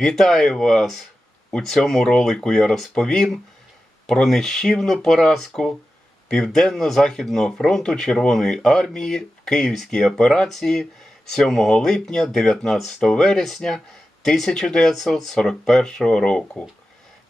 Вітаю вас! У цьому ролику я розповім про нищівну поразку Південно-Західного фронту Червоної армії в Київській операції 7 липня 19 вересня 1941 року.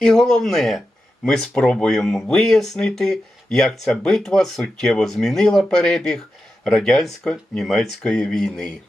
І головне, ми спробуємо вияснити, як ця битва суттєво змінила перебіг радянсько-німецької війни.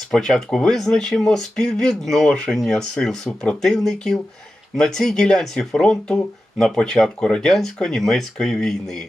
Спочатку визначимо співвідношення сил супротивників на цій ділянці фронту на початку радянсько-німецької війни.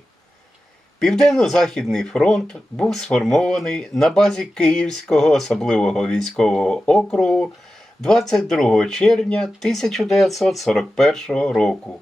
Південно-Західний фронт був сформований на базі Київського особливого військового округу 22 червня 1941 року.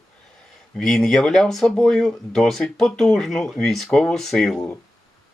Він являв собою досить потужну військову силу.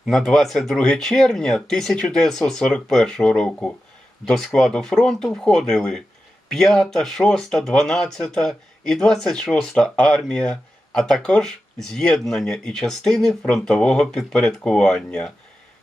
На 22 червня 1941 року до складу фронту входили 5, 6, 12 і 26 армія, а також з'єднання і частини фронтового підпорядкування,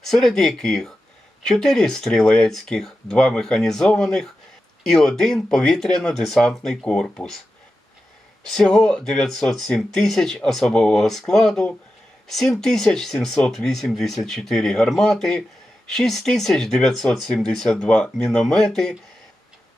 серед яких 4 стрілецьких, 2 механізованих і один повітряно-десантний корпус. Всього 907 тисяч особового складу, 7784 гармати, 6972 міномети,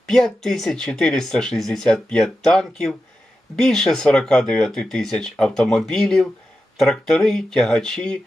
5465 танків, більше 49 тисяч автомобілів, трактори, тягачі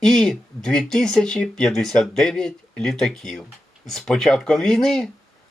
і 2059 літаків. З початком війни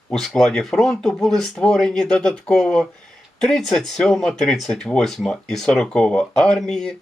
у складі фронту були створені додатково 37, 38 і 40 армії.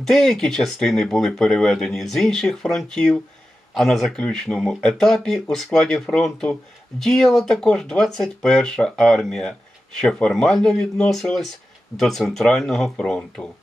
Деякі частини були переведені з інших фронтів, а на заключному етапі у складі фронту діяла також 21 ша армія, що формально відносилась до Центрального фронту.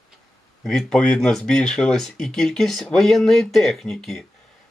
Відповідно, збільшилась і кількість воєнної техніки,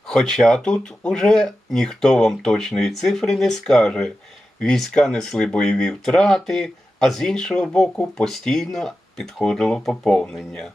хоча тут уже ніхто вам точної цифри не скаже. Війська несли бойові втрати, а з іншого боку постійно підходило поповнення.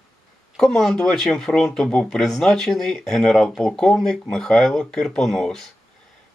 Командувачем фронту був призначений генерал-полковник Михайло Кирпонос.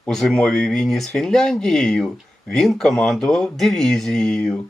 У зимовій війні з Фінляндією він командував дивізією.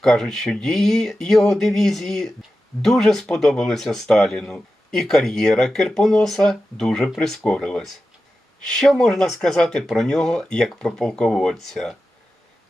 Кажуть, що дії його дивізії дуже сподобалися Сталіну, і кар'єра Кирпоноса дуже прискорилась. Що можна сказати про нього як про полководця?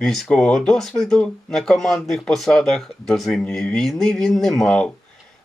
Військового досвіду на командних посадах до зимньої війни він не мав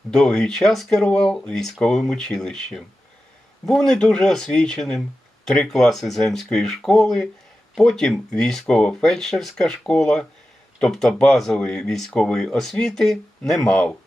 довгий час керував військовим училищем. Був не дуже освіченим, три класи земської школи, потім військово-фельдшерська школа, тобто базової військової освіти, не мав.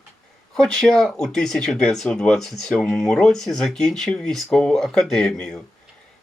Хоча у 1927 році закінчив військову академію,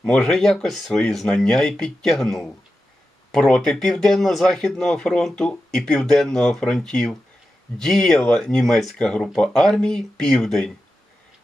може, якось свої знання і підтягнув. Проти Південно-Західного фронту і Південного фронтів діяла німецька група армій Південь.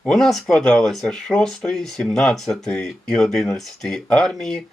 Вона складалася з 6, 17 і 11 армії,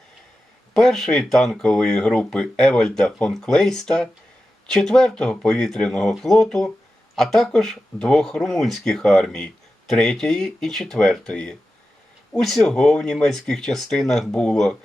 першої танкової групи Евальда фон Клейста, 4-го повітряного флоту, а також двох румунських армій 3 і 4. Усього в німецьких частинах було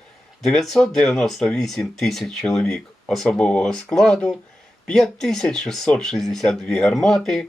998 тисяч чоловік особового складу. 5662 гармати,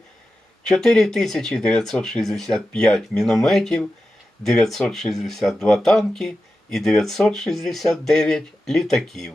4965 мінометів, 962 танки і 969 літаків.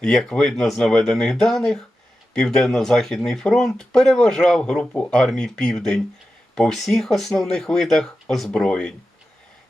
Як видно з наведених даних, Південно-Західний фронт переважав групу армій Південь по всіх основних видах озброєнь.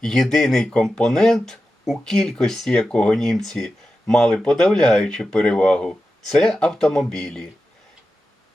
Єдиний компонент, у кількості якого німці мали подавляючу перевагу, це автомобілі.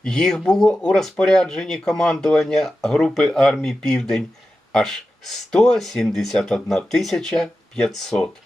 Їх було у розпорядженні командування групи армій Південь аж 171 тисяча 500.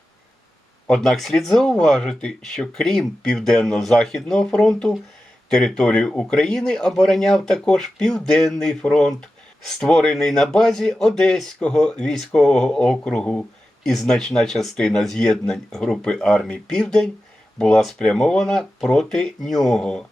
Однак слід зауважити, що крім Південно-Західного фронту, територію України обороняв також Південний фронт, створений на базі Одеського військового округу, і значна частина з'єднань групи армій Південь була спрямована проти нього.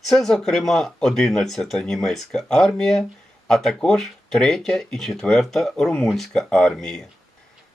Це, зокрема, 11-та німецька армія, а також 3 і 4 румунська армії.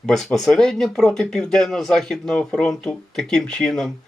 Безпосередньо проти Південно-Західного фронту таким чином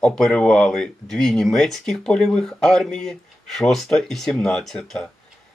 Оперували дві німецьких польових армії, 6 і 17.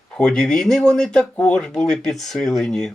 В ході війни вони також були підсилені.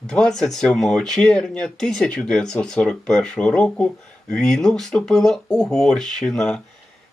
27 червня 1941 року війну вступила Угорщина,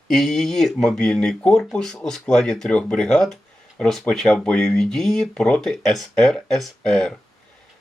і її мобільний корпус у складі трьох бригад розпочав бойові дії проти СРСР.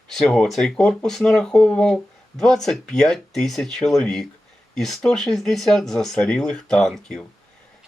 Всього цей корпус нараховував 25 тисяч чоловік і 160 застарілих танків.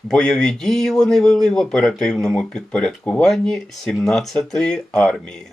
Бойові дії вони вели в оперативному підпорядкуванні 17-ї армії.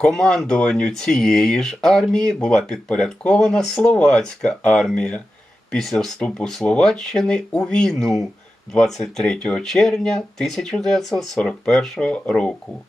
Командуванню цієї ж армії була підпорядкована Словацька армія після вступу Словаччини у війну 23 червня 1941 року.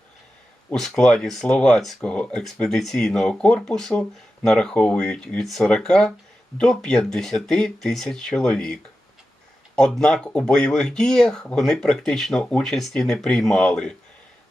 У складі Словацького експедиційного корпусу нараховують від 40 до 50 тисяч чоловік. Однак у бойових діях вони практично участі не приймали,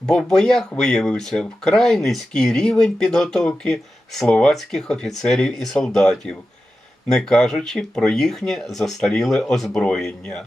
бо в боях виявився вкрай низький рівень підготовки словацьких офіцерів і солдатів, не кажучи про їхнє застаріле озброєння.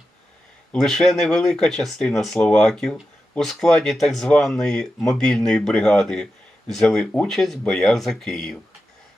Лише невелика частина словаків у складі так званої мобільної бригади взяли участь в боях за Київ.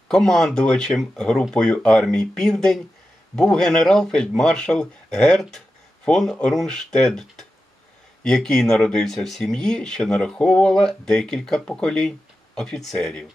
Командувачем групою армій Південь був генерал-фельдмаршал Герт фон Рунштедт, який народився в сім'ї, що нараховувала декілька поколінь офіцерів.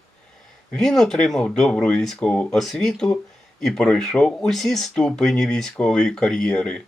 Він отримав добру військову освіту і пройшов усі ступені військової кар'єри,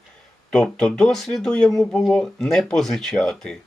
тобто досвіду йому було не позичати.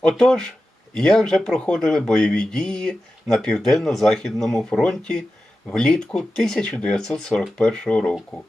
Отож, як же проходили бойові дії на Південно-Західному фронті влітку 1941 року?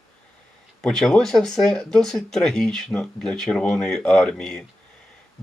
Почалося все досить трагічно для Червоної армії.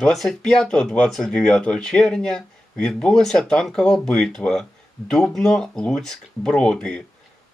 25-29 червня відбулася танкова битва Дубно-Луцьк-Броди,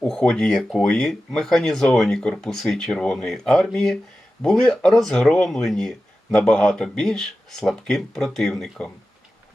у ході якої механізовані корпуси Червоної армії були розгромлені набагато більш слабким противником.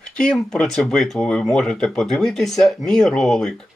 Втім, про цю битву ви можете подивитися мій ролик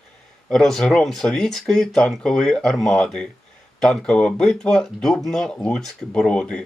Розгром совітської танкової армади. Танкова битва Дубно-Луцьк-Броди,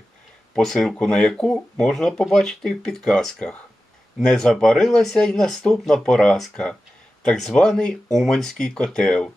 посилку на яку можна побачити в підказках. Не забарилася й наступна поразка, так званий Уманський котел.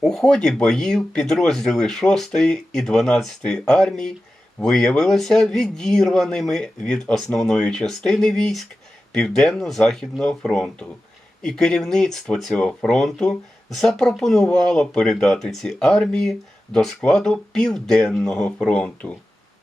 У ході боїв підрозділи 6 і 12 армій виявилися відірваними від основної частини військ Південно-Західного фронту, і керівництво цього фронту запропонувало передати ці армії до складу Південного фронту.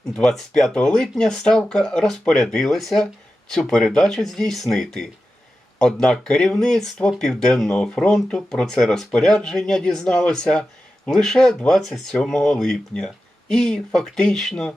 25 липня Ставка розпорядилася цю передачу здійснити. Однак керівництво Південного фронту про це розпорядження дізналося лише 27 липня, і фактично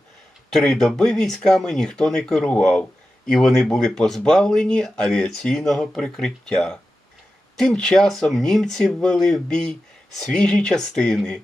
три доби військами ніхто не керував, і вони були позбавлені авіаційного прикриття. Тим часом німці ввели в бій свіжі частини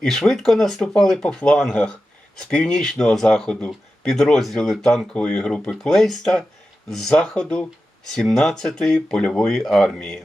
і швидко наступали по флангах з північного заходу підрозділи танкової групи Клейста з заходу 17-ї польової армії.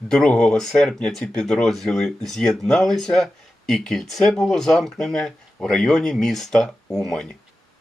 2 серпня ці підрозділи з'єдналися і кільце було замкнене в районі міста Умань.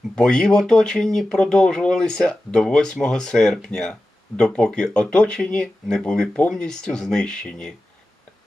Бої в оточенні продовжувалися до 8 серпня, допоки оточені не були повністю знищені.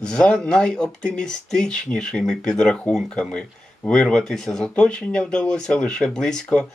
За найоптимістичнішими підрахунками вирватися з оточення вдалося лише близько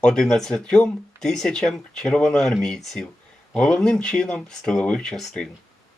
11 тисячам червоноармійців, головним чином з тилових частин.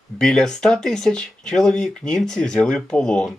Біля 100 тисяч чоловік німці взяли в полон.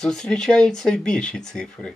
Зустрічаються й більші цифри.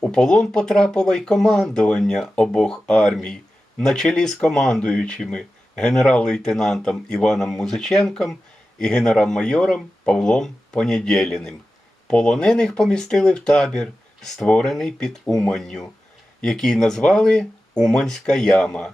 У полон потрапило й командування обох армій на чолі з командуючими генерал-лейтенантом Іваном Музиченком і генерал-майором Павлом Понедєліним. Полонених помістили в табір, створений під Уманню, який назвали Уманська яма.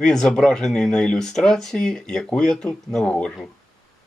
Він зображений на ілюстрації, яку я тут навожу.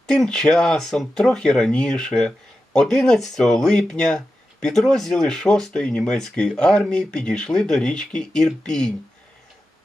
Тим часом, трохи раніше, 11 липня, підрозділи 6-ї німецької армії підійшли до річки Ірпінь,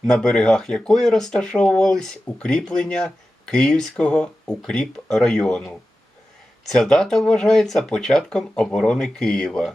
на берегах якої розташовувались укріплення Київського укріп району. Ця дата вважається початком оборони Києва.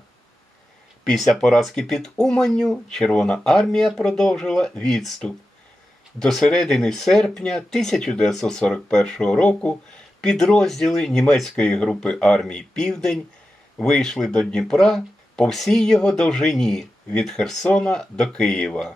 Після поразки під Уманню Червона армія продовжила відступ. До середини серпня 1941 року підрозділи німецької групи армій Південь вийшли до Дніпра по всій його довжині від Херсона до Києва.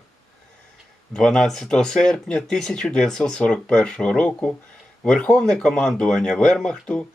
12 серпня 1941 року Верховне командування Вермахту,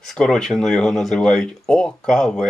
скорочено його називають ОКВ,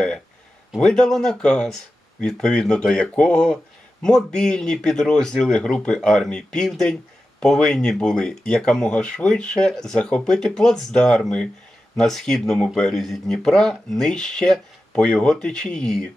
видало наказ, відповідно до якого мобільні підрозділи групи армій Південь повинні були якомога швидше захопити плацдарми на східному березі Дніпра нижче по його течії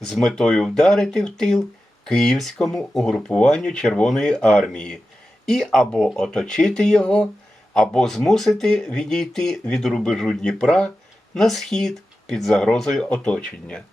з метою вдарити в тил київському угрупуванню Червоної армії і або оточити його, або змусити відійти від рубежу Дніпра на схід під загрозою оточення.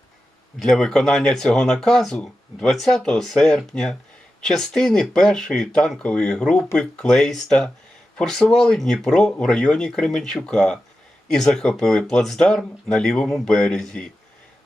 Для виконання цього наказу 20 серпня частини першої танкової групи Клейста форсували Дніпро в районі Кременчука і захопили плацдарм на лівому березі.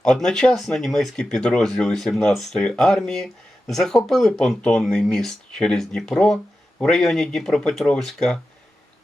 Одночасно німецькі підрозділи 17-ї армії захопили понтонний міст через Дніпро в районі Дніпропетровська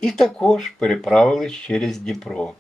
і також переправились через Дніпро.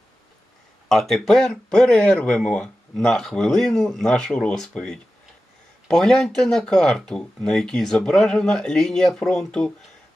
А тепер перервемо на хвилину нашу розповідь. Погляньте на карту, на якій зображена лінія фронту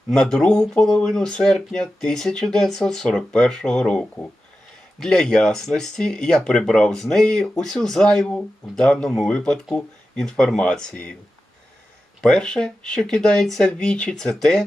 на другу половину серпня 1941 року. Для ясності я прибрав з неї усю зайву в даному випадку інформацію. Перше, що кидається в вічі, це те,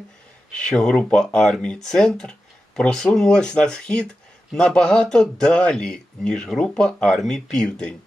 що група армій Центр просунулась на схід набагато далі, ніж група армій Південь.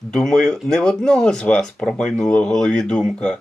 Думаю, не в одного з вас промайнула в голові думка,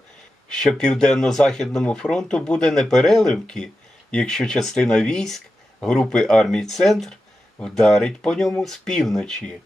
що Південно-Західному фронту буде непереливки, якщо частина військ групи армій Центр вдарить по ньому з півночі.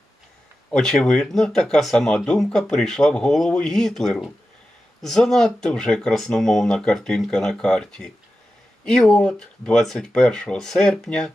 Очевидно, така сама думка прийшла в голову Гітлеру. Занадто вже красномовна картинка на карті. І от 21 серпня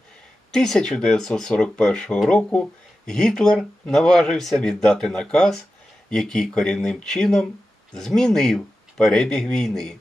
1941 року Гітлер наважився віддати наказ, який корінним чином змінив перебіг війни.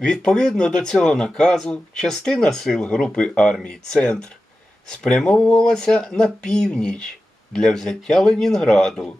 Відповідно до цього наказу, частина сил групи армій Центр спрямовувалася на північ для взяття Ленінграду.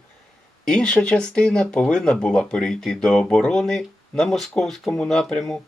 Інша частина повинна була перейти до оборони на московському напряму.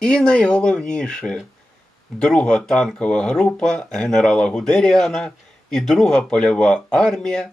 І найголовніше, друга танкова група генерала Гудеріана і друга польова армія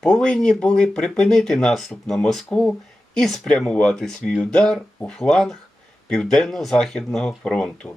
повинні були припинити наступ на Москву і спрямувати свій удар у фланг Південно-Західного фронту.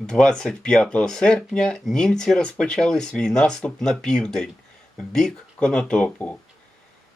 25 серпня німці розпочали свій наступ на південь в бік Конотопу.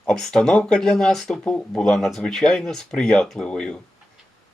Обстановка для наступу була надзвичайно сприятливою.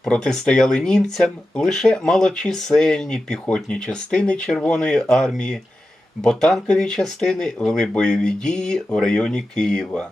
Протистояли німцям лише малочисельні піхотні частини Червоної армії, бо танкові частини вели бойові дії в районі Києва.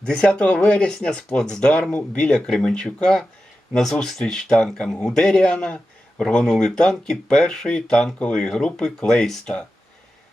10 вересня з плацдарму біля Кременчука назустріч танкам Гудеріана рвонули танки першої танкової групи Клейста.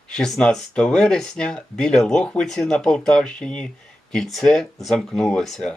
16 вересня біля Лохвиці на Полтавщині кільце замкнулося.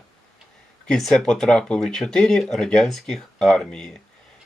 В кільце потрапили чотири радянських армії: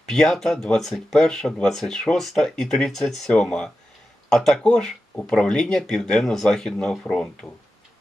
5, 21, 26 і 37, а також управління Південно-Західного фронту.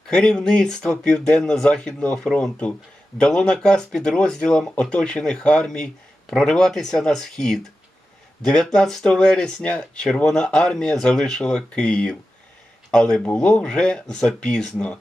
Керівництво Південно-Західного фронту дало наказ підрозділам оточених армій прориватися на схід. 19 вересня Червона армія залишила Київ, але було вже запізно.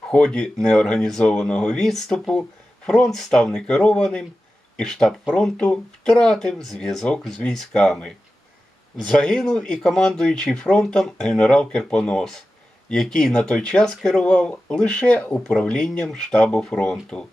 В ході неорганізованого відступу фронт став некерованим, і штаб фронту втратив зв'язок з військами. Загинув і командуючий фронтом генерал Керпонос, який на той час керував лише управлінням штабу фронту.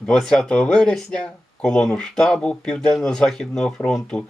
20 вересня колону штабу Південно-Західного фронту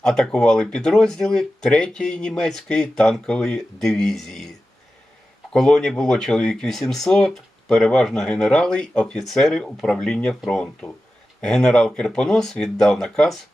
атакували підрозділи 3-ї німецької танкової дивізії. В колоні було чоловік 800, переважно генерали й офіцери управління фронту. Генерал Керпонос віддав наказ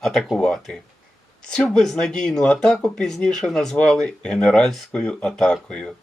атакувати. Цю безнадійну атаку пізніше назвали генеральською атакою.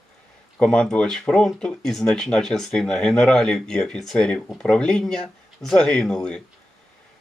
командувач фронту і значна частина генералів і офіцерів управління загинули.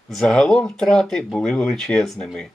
Загалом втрати були величезними.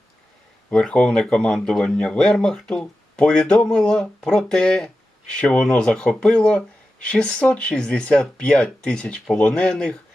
Верховне командування Вермахту повідомило про те, що воно захопило 665 тисяч полонених,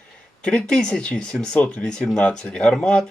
3718 гармат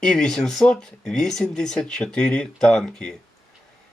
і 884 танки.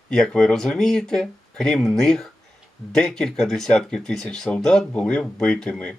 Як ви розумієте, крім них, декілька десятків тисяч солдат були вбитими,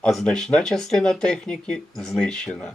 а значна частина техніки знищена.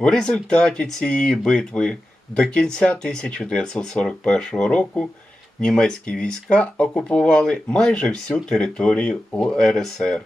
В результаті цієї битви до кінця 1941 року німецькі війська окупували майже всю територію УРСР.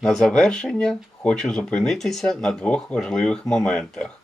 На завершення хочу зупинитися на двох важливих моментах.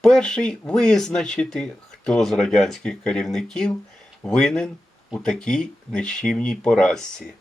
Перший визначити, хто з радянських керівників винен у такій нищівній поразці.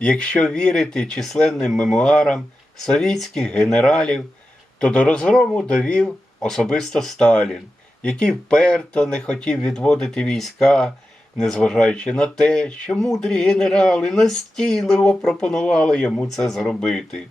Якщо вірити численним мемуарам совєтських генералів, то до розгрому довів особисто Сталін, який вперто не хотів відводити війська, незважаючи на те, що мудрі генерали настійливо пропонували йому це зробити.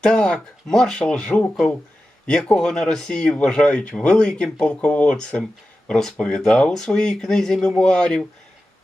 Так, маршал Жуков, якого на Росії вважають великим полководцем, розповідав у своїй книзі мемуарів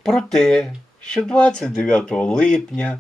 про те, що 29 липня,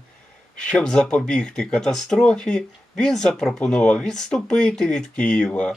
щоб запобігти катастрофі, він запропонував відступити від Києва,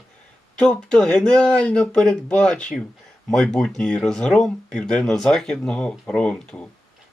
тобто геніально передбачив майбутній розгром Південно-Західного фронту.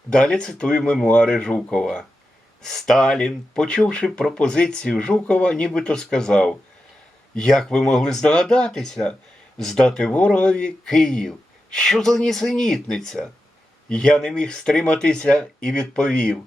Далі цитую мемуари Жукова. Сталін, почувши пропозицію Жукова, нібито сказав: Як ви могли здогадатися, здати ворогові Київ? Що за нісенітниця? Я не міг стриматися і відповів: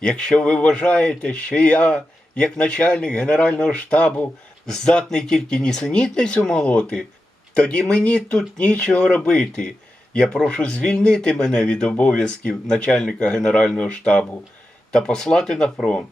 якщо ви вважаєте, що я, як начальник Генерального штабу, здатний тільки нісенітницю молоти, тоді мені тут нічого робити. Я прошу звільнити мене від обов'язків начальника Генерального штабу та послати на фронт.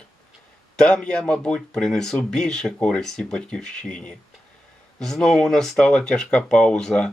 Там я, мабуть, принесу більше користі батьківщині. Знову настала тяжка пауза.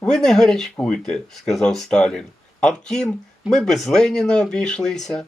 Ви не гарячкуйте, сказав Сталін. А втім, ми без Леніна обійшлися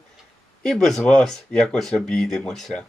і без вас якось обійдемося.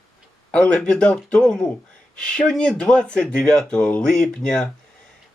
Але біда в тому, що ні 29 липня,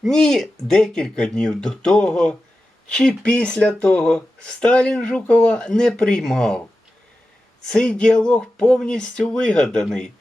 ні декілька днів до того, чи після того Сталін Жукова не приймав. Цей діалог повністю вигаданий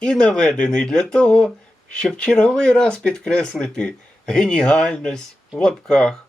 і наведений для того, щоб черговий раз підкреслити геніальність в лапках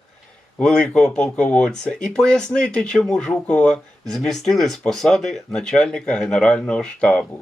великого полководця і пояснити, чому Жукова змістили з посади начальника Генерального штабу.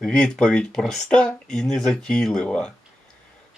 Відповідь проста і незатійлива.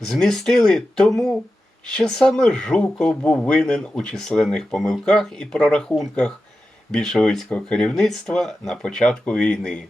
Змістили тому, що саме Жуков був винен у численних помилках і прорахунках більшовицького керівництва на початку війни.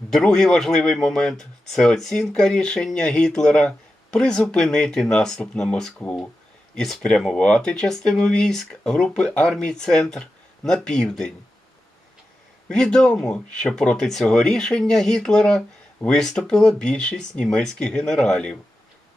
Другий важливий момент це оцінка рішення Гітлера призупинити наступ на Москву і спрямувати частину військ групи армій Центр на південь. Відомо, що проти цього рішення Гітлера виступила більшість німецьких генералів,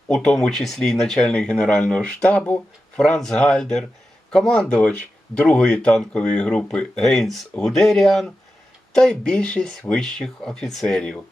у тому числі й начальник Генерального штабу Франц Гальдер, командувач другої танкової групи Гейнс Гудеріан та й більшість вищих офіцерів.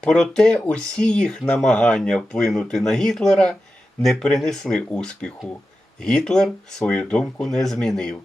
Проте усі їх намагання вплинути на Гітлера не принесли успіху. Гітлер свою думку не змінив.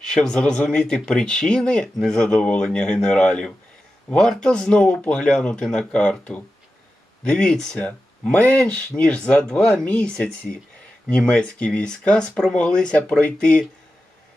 Щоб зрозуміти причини незадоволення генералів, варто знову поглянути на карту. Дивіться, менш ніж за два місяці німецькі війська спромоглися пройти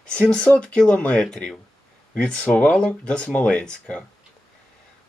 700 кілометрів від Сувалок до Смоленська.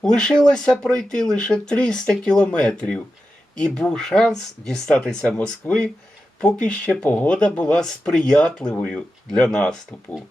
Лишилося пройти лише 300 кілометрів, і був шанс дістатися Москви, поки ще погода була сприятливою для наступу.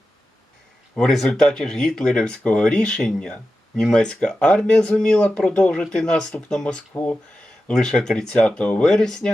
В результаті ж гітлерівського рішення німецька армія зуміла продовжити наступ на Москву лише 30 вересня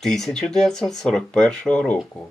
1941 року.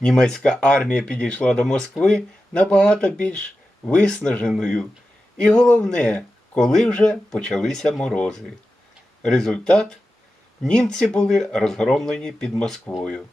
Німецька армія підійшла до Москви набагато більш виснаженою, і головне, коли вже почалися морози. Результат німці були розгромлені під Москвою.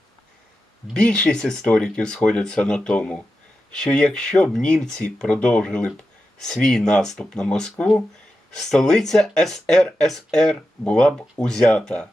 Більшість істориків сходяться на тому, що якщо б німці продовжили б свій наступ на Москву, столиця СРСР була б узята.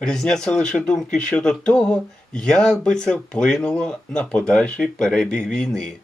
Різняться лише думки щодо того, як би це вплинуло на подальший перебіг війни.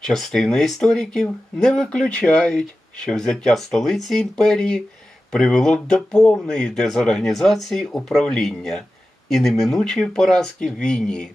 Частина істориків не виключають, що взяття столиці імперії привело б до повної дезорганізації управління і неминучої поразки в війні.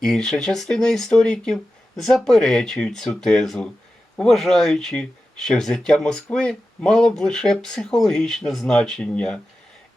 Інша частина істориків заперечують цю тезу, вважаючи, що взяття Москви мало б лише психологічне значення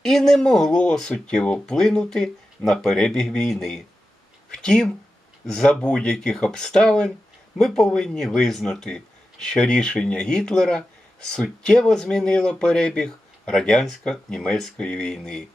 і не могло суттєво вплинути на перебіг війни. Втім, за будь-яких обставин ми повинні визнати, що рішення Гітлера суттєво змінило перебіг радянсько-німецької війни.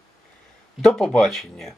До побачення!